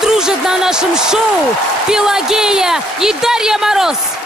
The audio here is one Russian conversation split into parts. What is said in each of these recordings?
дружат на нашем шоу Пелагея и Дарья Мороз.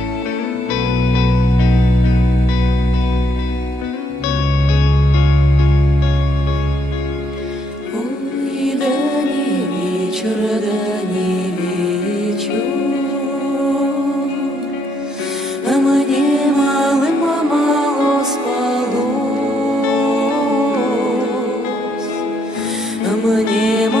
но мы не можем.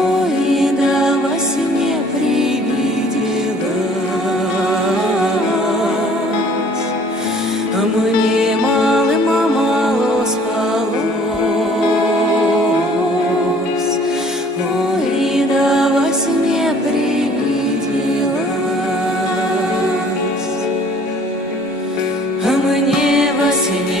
singing.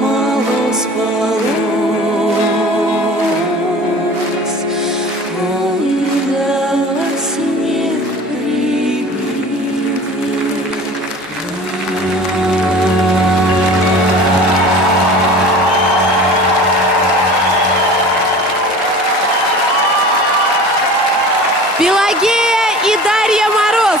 Пелагея и Дарья Мороз.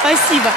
Спасибо.